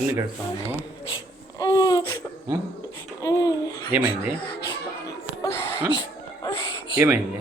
ఎందుకు ఏడుస్తావు ఏమైంది? ఏమైంది?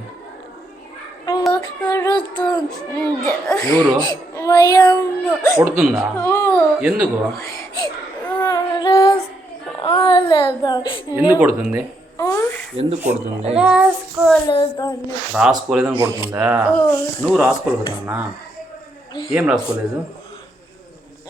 ఎవరు? కొడుతుందా? ఎందుకు? ఎందుకు కొడుతుంది? ఎందుకు కొడుతుంది? రాసుకోలేదండి రాసుకోలేదని కొడుతుందా? నువ్వు రాసుకోలేదు కదన్నా ఏం రాసుకోలేదు?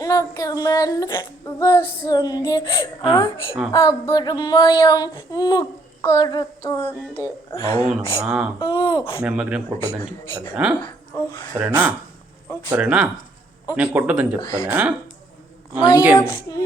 నాకు వస్తుంది అప్పుడు మయం కొడుతుంది అవునా? మీ అమ్మకి నేను కొట్టొద్దని చెప్తాలే ఆ? సరేనా? సరేనా? నేను చెప్తాలే ఆ? ఆ, ఇంకేం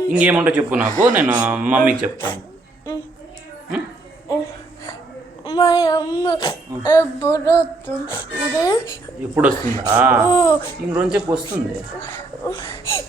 ఇంకేముంటో చెప్పు నాకు నేను మమ్మీకి చెప్తాను. ఎప్పుడు వస్తుంది. ఎప్పుడు వస్తుందా ఇంక రెండు చెప్పు వస్తుంది.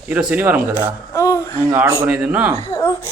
ఈరోజు శనివారం కదా? ఇంకా ఆడుకునేదిను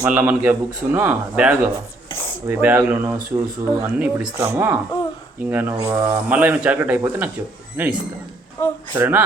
మళ్ళీ మనకి బుక్స్ను బ్యాగ్? అవి బ్యాగులను షూస్ అన్నీ ఇప్పుడు ఇస్తాము. ఇంకా నువ్వు మళ్ళీ ఏమైనా చాక్లెట్ అయిపోతే నాకు చెప్పు. నేను ఇస్తాను సరేనా?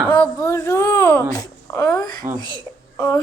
ఆ, ఆ. ఆ,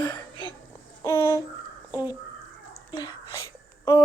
ఆ,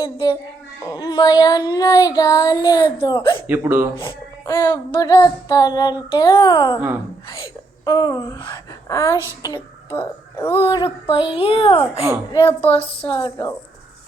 ఇది మా అన్నయ్య రాలేదు. ఎప్పుడు? ఎప్పుడు వస్తారంటే. హాస్టల్కి ఊరికి పోయి రేపు వస్తారు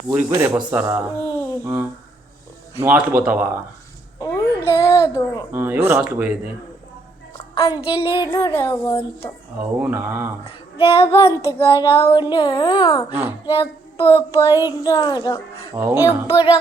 ఊరికి పోయి రేపు వస్తారా. నువ్వు హాస్టల్ పోతావా? లేదు. ఎవరు హాస్టల్ పోయేది? అంజలిను రేవంత్. అవునా? రేవంత్ గారు అవును. రేపు పోయినారు. ఇప్పుడు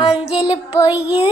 అంజలి పోయి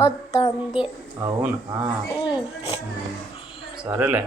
వస్తుంది అవునా. సరేలే?